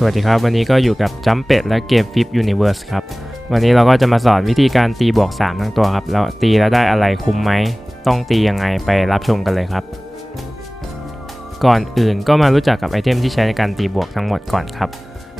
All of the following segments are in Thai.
สวัสดีครับ วันนี้ก็อยู่กับจัมเป็ดและเกมฟิปยูนิเว r ร์สครับ วันนี้เราก็จะมาสอนวิธีการตีบวก 3 ทั้งตัวครับ แล้วตีแล้วได้อะไรคุ้มไหม ต้องตียังไงไปรับชมกันเลยครับ ก่อนอื่นก็มารู้จักกับไอเทมที่ใช้ในการตีบวกทั้งหมดก่อนครับ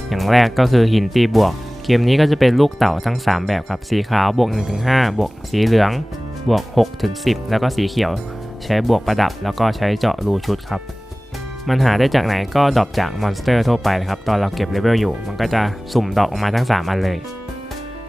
อย่างแรกก็คือหินตีบวก เกมนี้ก็จะเป็นลูกเต่าทั้ง 3 แบบครับ สีขาวบวก 1-5 บวกสีเหลือง บวก 6-10 แล้วก็สีเขียว ใช้บวกประดับแล้วก็ใช้เจาะรูชุดครับ มันหาได้จากไหนก็ดรอปจากมอนสเตอร์ทั่วไปเลยครับ ตอนเราเก็บเลเวลอยู่ มันก็จะสุ่มดรอปออกมาทั้ง 3 อันเลย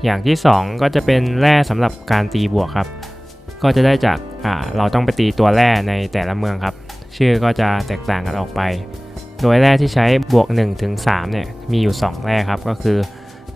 อย่างที่ 2 ก็จะเป็นแร่สำหรับการตีบวกครับ ก็จะได้จากอ่าเราต้องไปตีตัวแร่ในแต่ละเมืองครับ ชื่อก็จะแตกต่างกันออกไป โดยแร่ที่ใช้บวก1ถึง3เนี่ยมีอยู่ 2 แร่ครับ ก็คือ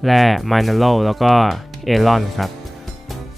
แร่มินเนอรัลแล้วก็เอลอนครับ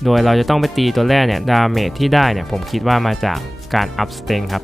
โดยเราจะต้องไปตีตัวแร่เนี่ยดาเมจที่ได้เนี่ยผมคิดว่ามาจากการอัพสเต็งครับ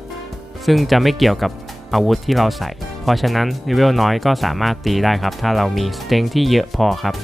ซึ่งจะไม่เกี่ยวกับ อาวุธที่เราใส่ เพราะฉะนั้นเลเวลน้อยก็สามารถตีได้ครับ ถ้าเรามีสเต็งที่เยอะพอครับ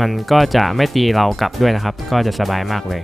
มันก็จะไม่ตีเรากลับด้วยนะครับ ก็จะสบายมากเลย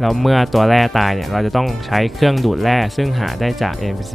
แล้วเมื่อตัวแร่ตายเนี่ย เราจะต้องใช้เครื่องดูดแร่ ซึ่งหาได้จาก NPC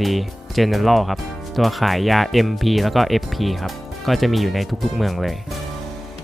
General ครับ ตัวขายยา MP แล้วก็ FP ครับ ก็จะมีอยู่ในทุกๆเมืองเลย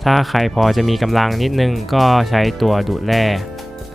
ถ้าใครพอจะมีกำลังนิดนึงก็ใช้ตัวดูดแร่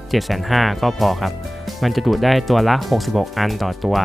7,500ก็พอครับ มันจะดูดได้ตัวละ 66 อันต่อตัว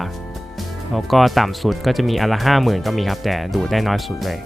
แล้วก็ต่ำสุดก็จะมีอันละห้าหมื่นก็มีครับ แต่ดูดได้น้อยสุดเลย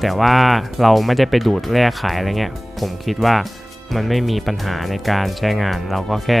แต่ว่าเราไม่ได้ไปดูดแร่ขายอะไรเงี้ย ผมคิดว่ามันไม่มีปัญหาในการใช้งาน เราก็แค่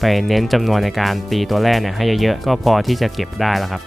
ไปเน้นจำนวนในการตีตัวแร่เนี่ยให้เยอะๆก็พอที่จะเก็บได้แล้วครับ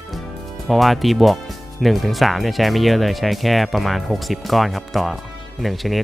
เพราะว่าตีบวก 1-3เนี่ยใช้ไม่เยอะเลยใช้แค่ประมาณ 60 ก้อนครับต่อ 1 ชนิด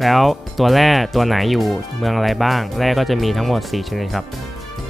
แล้วตัวแร่ตัวไหนอยู่เมืองอะไรบ้าง แร่ก็จะมีทั้งหมด 4 ชนิดครับ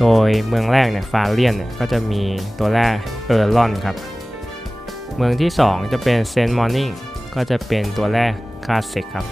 โดยเมืองแรกเนี่ยฟาเลียนเนี่ยก็จะมีตัวแรกเออร์ลอนครับ เมืองที่ 2 จะเป็นเซนต์มอร์นิงก็จะเป็นตัวแรกคลาสเซกครับ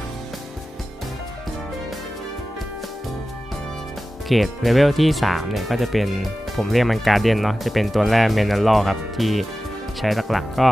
เกรดเลเวลที่ 3 เนี่ยก็จะเป็นผมเรียกมันการเดียนเนาะจะเป็นตัวแรกเมน a ลอครับ ที่ใช้หลักๆ ก็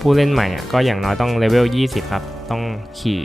ผู้เล่นใหม่อะก็อย่างน้อยต้องเลเวล 20 ครับ ต้องขี่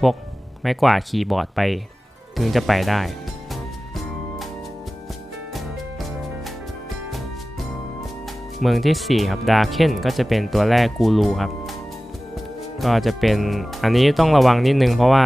พวกไม้กวาดคีย์บอร์ดไป ถึงจะไปได้ เมืองที่ 4 ครับดาร์เคนก็จะเป็นตัวแรกกูรูครับ ก็จะเป็นอันนี้ต้องระวังนิดนึงเพราะว่า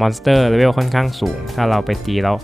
มอนสเตอร์เลเวลค่อนข้างสูง ถ้าเราไปตีแล้ว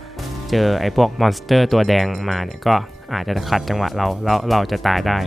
เจอไอ้พวกมอนสเตอร์ตัวแดงมาเนี่ยก็อาจจะขัดจังหวะเราแล้วเราจะตายได้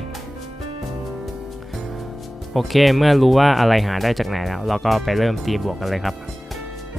โอเคเมื่อรู้ว่าอะไรหาได้จากไหนแล้ว เราก็ไปเริ่มตีบวกกันเลยครับ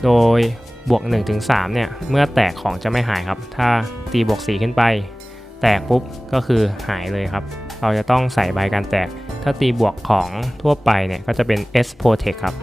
โดยบวก1-3เนี่ยเมื่อแตกของจะไม่หายครับ ถ้าตีบวก4ขึ้นไป แตกปุ๊บก็คือหายเลยครับ เราจะต้องใส่ใบการแตก ถ้าตีบวกของทั่วไปเนี่ยก็จะเป็น S Protect ครับ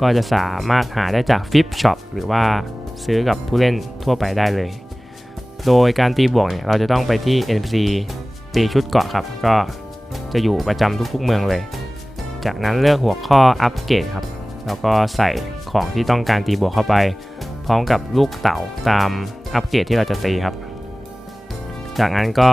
ก็จะสามารถหาได้จาก Flip Shop หรือว่าซื้อกับผู้เล่นทั่วไปได้เลย โดยการตีบวกเนี่ยเราจะต้องไปที่ NPC ตีชุดเกาะครับ ก็จะอยู่ประจำทุกๆเมืองเลย จากนั้นเลือกหัวข้ออัปเกรดครับ แล้วก็ใส่ของที่ต้องการตีบวกเข้าไป พร้อมกับลูกเต๋าตามอัปเกรดที่เราจะตีครับ จากนั้นก็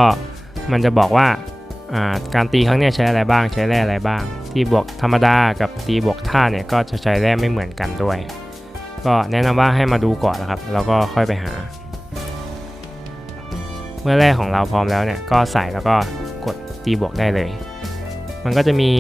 มันจะบอกว่าการตีครั้งนี้ใช้อะไรบ้างใช้แร่อะไรบ้าง ตีบวกธรรมดากับตีบวกท่าเนี่ยก็จะใช้แร่ไม่เหมือนกันด้วย ก็แนะนำว่าให้มาดูก่อนนะครับ แล้วก็ค่อยไปหา เมื่อแร่ของเราพร้อมแล้วเนี่ยก็ใส่แล้วก็กดตีบวกได้เลย มันก็จะมี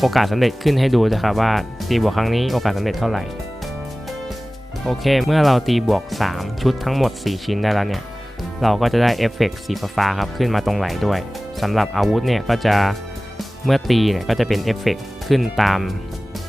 โอกาสสำเร็จขึ้นให้ดูนะครับว่าตีบวกครั้งนี้โอกาสสำเร็จเท่าไหร่โอเค เมื่อเราตีบวก 3 ชุดทั้งหมด 4 ชิ้นได้แล้วเนี่ย เราก็จะได้เอฟเฟกสีฟ้าครับขึ้นมาตรงไหลด้วยสำหรับอาวุธเนี่ยก็จะเมื่อตีเนี่ยก็จะเป็นเอฟเฟกขึ้นตาม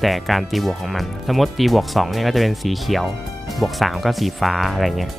แต่การตีบวกของมัน สมมติตีบวก2เนี่ยก็จะเป็นสีเขียวบวก 3 ก็สีฟ้าอะไรเงี้ย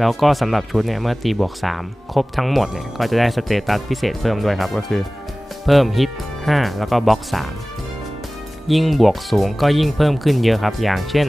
แล้วก็สำหรับชุดเนี่ยเมื่อตีบวก 3 ครบทั้งหมดเนี่ยก็จะได้สเตตัสพิเศษเพิ่มด้วยครับก็คือเพิ่มฮิต5 แล้วก็บล็อก 3 ยิ่งบวกสูงก็ยิ่งเพิ่มขึ้นเยอะครับ อย่างเช่น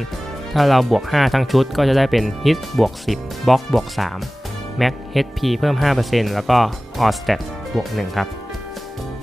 ถ้าเราบวก 5 ทั้งชุดก็จะได้เป็นฮิตบวก10บล็อกบวก3 Max HP เพิ่ม 5%แล้วก็ All Stat บวก 1 ครับ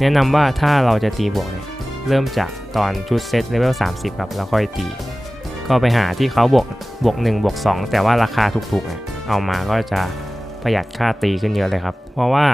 แนะนำว่าถ้าเราจะตีบวกเนี่ย เริ่มจากตอนชุดเซตเลเวล 30 ครับ แล้วค่อยตี ก็ไปหาที่เขาบวกบวก 1 บวก 2 แต่ว่าราคาถูกๆเนี่ยเอามาก็จะประหยัดค่าตีขึ้นเยอะเลยครับ เพราะว่า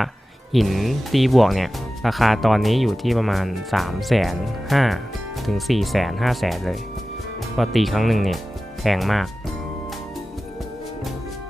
หินตีบวกเนี่ย ราคาตอนนี้อยู่ที่ประมาณ 3 5 0 0 0ถึง4 5 0 0 0 0 เลย ก็ตีครั้งหนึ่งเนี่ยแพงมาก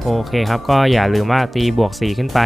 โอเคครับก็อย่าลืมว่าตีบวก 4 ขึ้นไป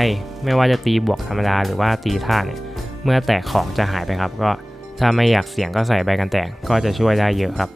ไม่ว่าจะตีบวกธรรมดาหรือว่าตีท่าเนี่ยเมื่อแตกของจะหายไปครับ ก็ถ้าไม่อยากเสี่ยงก็ใส่ใบกันแตกก็จะช่วยได้เยอะครับ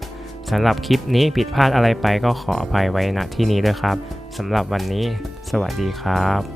สำหรับคลิปนี้ผิดพลาดอะไรไปก็ขออภัยไว้ณที่นี้ด้วยครับสำหรับวันนี้ สวัสดีครับ